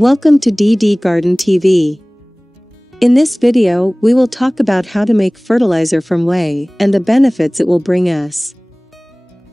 Welcome to DD Garden TV. In this video, we will talk about how to make fertilizer from whey and the benefits it will bring us.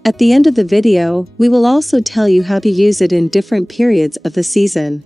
At the end of the video, we will also tell you how to use it in different periods of the season.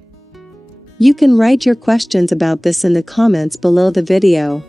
You can write your questions about this in the comments below the video.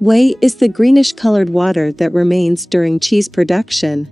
Whey is the greenish colored water that remains during cheese production.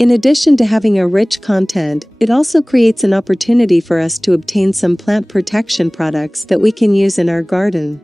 In addition to having a rich content, it also creates an opportunity for us to obtain some plant protection products that we can use in our garden.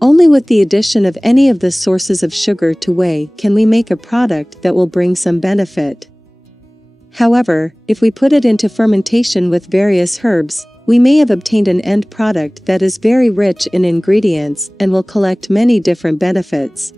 Only with the addition of any of the sources of sugar to whey can we make a product that will bring some benefit. However, if we put it into fermentation with various herbs, we may have obtained an end product that is very rich in ingredients and will collect many different benefits.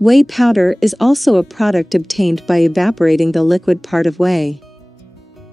Whey powder is also a product obtained by evaporating the liquid part of whey.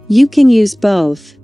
You can use both.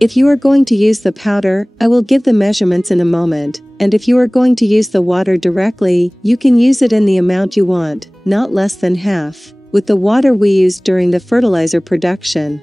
If you are going to use the powder, I will give the measurements in a moment, and if you are going to use the water directly, you can use it in the amount you want, not less than half, with the water we used during the fertilizer production.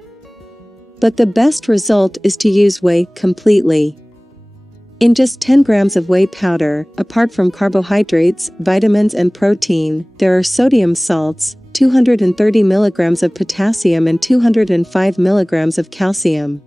But the best result is to use whey completely. In just 10 grams of whey powder, apart from carbohydrates, vitamins and protein, there are sodium salts, 230 milligrams of potassium and 205 milligrams of calcium.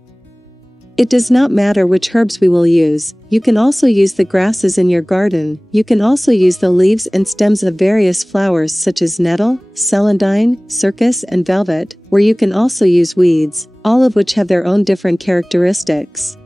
It does not matter which herbs we will use, you can also use the grasses in your garden, you can also use the leaves and stems of various flowers such as nettle, celandine, circus and velvet, where you can also use weeds, all of which have their own different characteristics.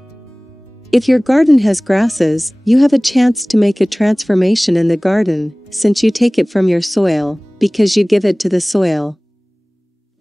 If your garden has grasses, you have a chance to make a transformation in the garden, since you take it from your soil, because you give it to the soil.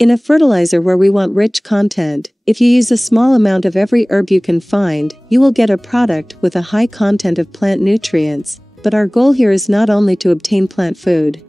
In a fertilizer where we want rich content, if you use a small amount of every herb you can find, you will get a product with a high content of plant nutrients, but our goal here is not only to obtain plant food.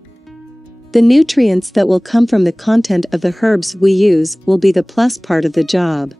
The nutrients that will come from the content of the herbs we use will be the plus part of the job.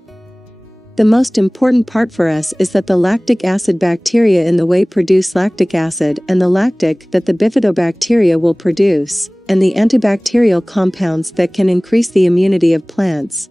The most important part for us is that the lactic acid bacteria in the whey produce lactic acid and the lactic that the bifidobacteria will produce, and the antibacterial compounds that can increase the immunity of plants.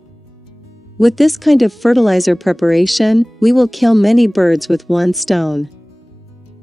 With this kind of fertilizer preparation, we will kill many birds with one stone.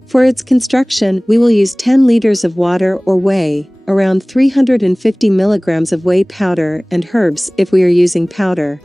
For its construction, we will use 10 liters of water or whey, around 350 milligrams of whey powder and herbs if we are using powder.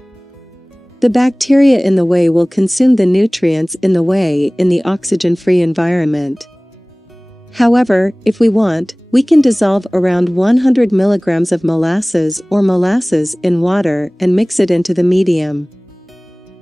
The bacteria in the whey will consume the nutrients in the whey in the oxygen-free environment. However, if we want, we can dissolve around 100 milligrams of molasses or molasses in water and mix it into the medium.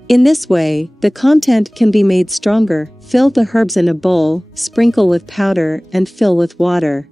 In this way, the content can be made stronger, fill the herbs in a bowl, sprinkle with powder and fill with water.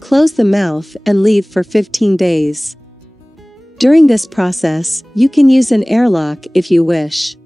Close the mouth and leave for 15 days. During this process, you can use an airlock if you wish.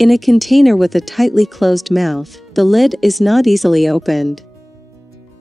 In a container with a tightly closed mouth, the lid is not easily opened.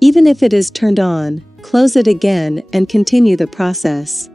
Even if it is turned on, close it again and continue the process.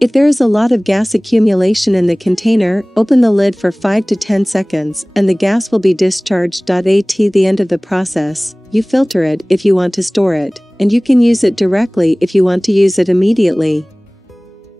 If there is a lot of gas accumulation in the container, open the lid for 5 to 10 seconds and the gas will be discharged. At the end of the process, you filter it if you want to store it, and you can use it directly if you want to use it immediately.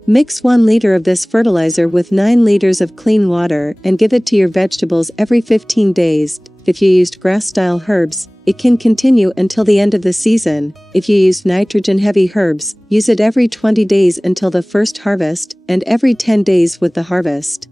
Mix 1 liter of this fertilizer with 9 liters of clean water and give it to your vegetables every 15 days. If you used grass-style herbs, it can continue until the end of the season. If you use nitrogen-heavy herbs, use it every 20 days until the first harvest and every 10 days with the harvest.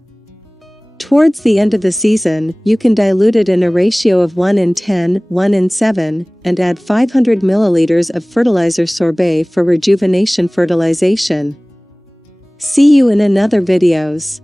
Towards the end of the season, you can dilute it in a ratio of 1 in 10, 1 in 7, and add 500 milliliters of fertilizer sorbet for rejuvenation fertilization. See you in another videos.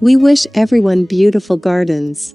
We wish everyone beautiful gardens.